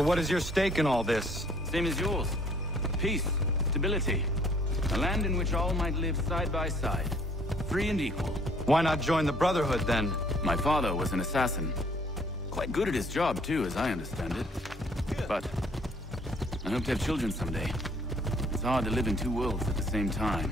So what is your stake in all this? Same as yours. Peace, stability. A land in which all might live side by side. Free and equal. Why not join the Brotherhood, then? My father was an assassin. Quite good at his job, too, as I understand it. But... I hope to have children someday. It's hard to live in two worlds at the same time.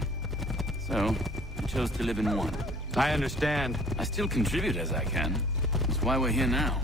So, I chose to live in one. I understand. I still contribute as I can. That's why we're here now.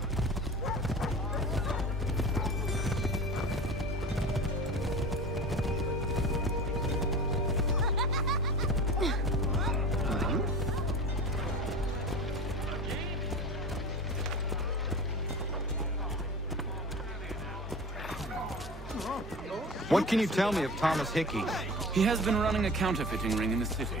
What can you tell me of Thomas Hickey? He has been running a counterfeiting ring in the city.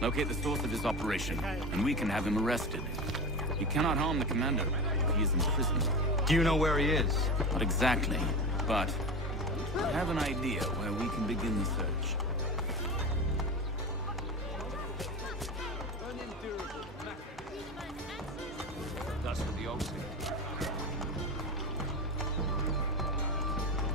Locate the source of his operation, and we can have him arrested. He cannot harm the commander. He is imprisoned. Do you know where he is? Not exactly, but I have an idea where we can begin the search.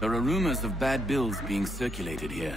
There are rumors of bad bills being circulated here.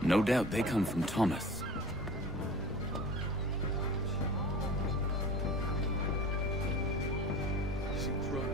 No doubt they come from Thomas.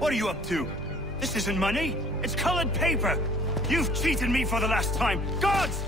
What are you up to? This isn't money. It's colored paper. You've cheated me for the last time. Gods!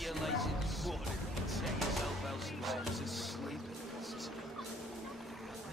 You license sorted. Set yourself elsewhere to sleep.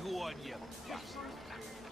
Go on, you bastard.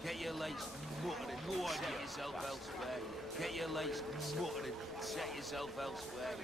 Get your lights muttering. Go on, set yourself elsewhere. Get your lights muttering. Set yourself elsewhere.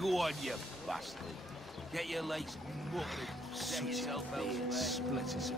Go on, you bastard. Get your legs muttering. Set yourself elsewhere. Split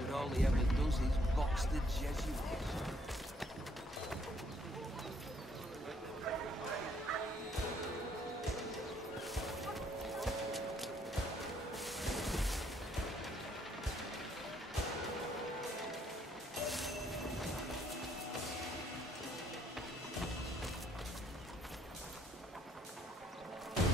But all he ever does is box the Jesuits.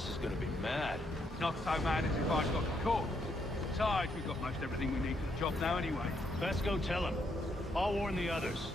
Boss is gonna be mad. Not so mad as if I'd got caught. Besides, we've got most everything we need for the job now anyway. Best go tell him. I'll warn the others.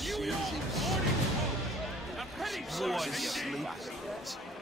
That old sees himself. Boy, sleep.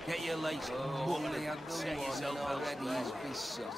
Get your lace buckled and set yourself elsewhere. He's besotted.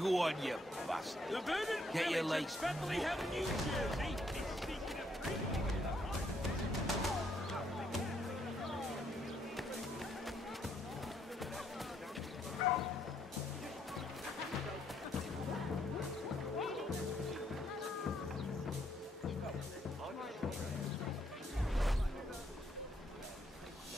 Go on, you bastard. Get your. Merchantmen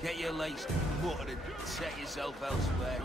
Get your lace buttoned and set yourself elsewhere.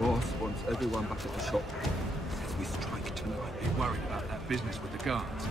Boss wants everyone back at the shop. Says we strike tonight. Be worried about that business with the guards.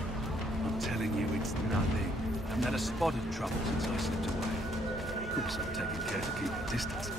I'm telling you, it's nothing. I've never spotted trouble since I slipped away. Of course, I'm taking care to keep a distance.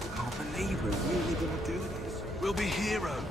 I Can't believe we're really gonna do this. We'll be heroes.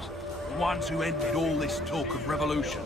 The ones who ended all this talk of revolution.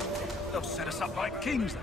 They'll set us up like kings. then.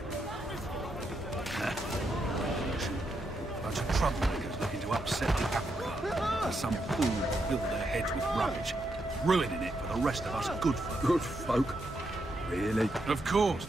Bunch of troublemakers looking to upset the apple cart. Some fool filled their heads with rubbish, ruining it for the rest of us good folk. Good folk. Really? Of course.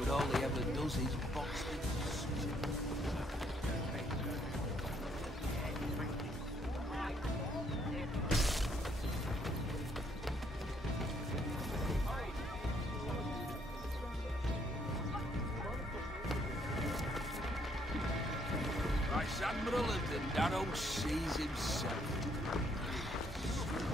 But all he ever does is Admiral of the Darrow sees himself.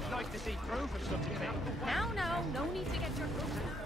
It's nice to see proof of something. Now, no, no need to get your hopes up.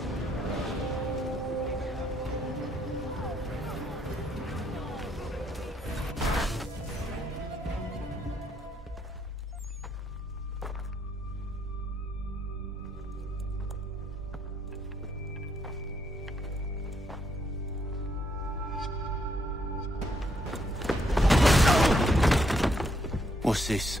What's this?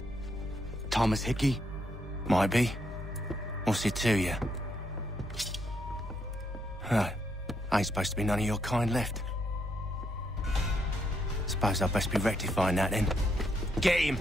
Thomas Hickey? Might be. What's it to you? Huh. Ain't supposed to be none of your kind left. Suppose I'd best be rectifying that then. Get him!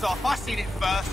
Hands off! I seen it first!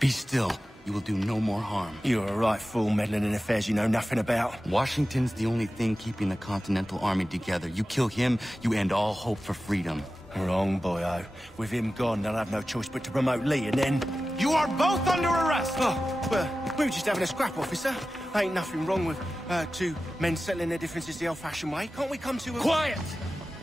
Be still. You will do no more harm. You're a right fool meddling in affairs you know nothing about. Washington's the only thing keeping the Continental Army together. You kill him, you end all hope for freedom. Wrong, boyo. With him gone, they'll have no choice but to promote Lee, and then... You are both under arrest! Oh, well, we were just having a scrap, officer. Ain't nothing wrong with uh, two men settling their differences the old-fashioned way. Can't we come to a... Quiet!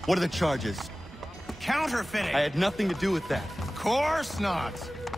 What are the charges? Counterfeiting! I had nothing to do with that. Of course not!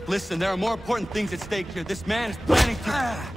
Listen, there are more important things at stake here. This man is planning to... Ah,